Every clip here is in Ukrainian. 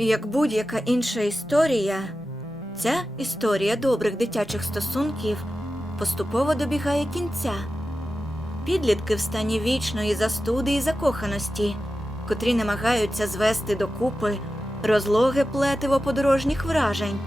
Як будь-яка інша історія, ця історія добрих дитячих стосунків поступово добігає кінця. Підлітки в стані вічної застуди і закоханості, котрі намагаються звести докупи розлоге плетиво подорожніх вражень,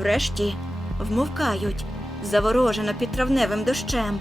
врешті вмовкають, заворожено під травневим дощем,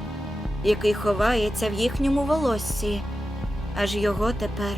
який ховається в їхньому волоссі. Аж його тепер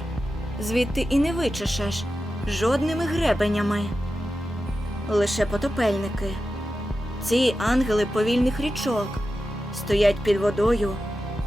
звідти і не вичешеш жодними гребенями. Лише потопельники. Ці ангели повільних річок стоять під водою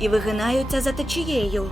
і вигинаються за течією,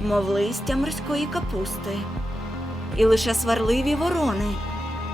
мов листя морської капусти. І лише сварливі ворони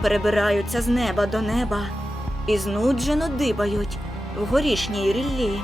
перебираються з неба до неба і знуджено дибають в горішній ріллі,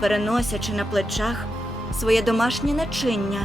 переносячи на плечах своє домашнє начиння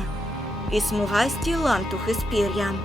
і смугасті лантухи з пір'ям.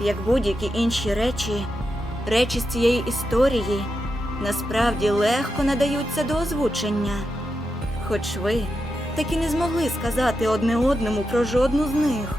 Як будь-які інші речі, речі з цієї історії насправді легко надаються до озвучення. Хоч ви так і не змогли сказати одне одному про жодну з них.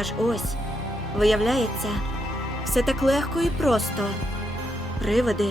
Аж ось, виявляється, все так легко і просто. Привиди,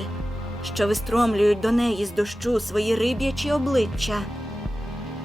що вистромлюють до неї з дощу свої риб'ячі обличчя,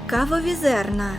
кавові зерна,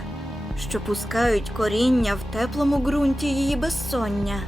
що пускають коріння в теплому ґрунті її безсоння,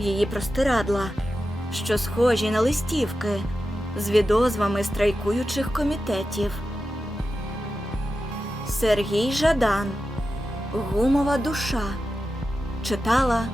її простирадла, що схожі на листівки з відозвами страйкуючих комітетів. Сергій Жадан Гумова душа читала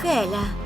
Хеля.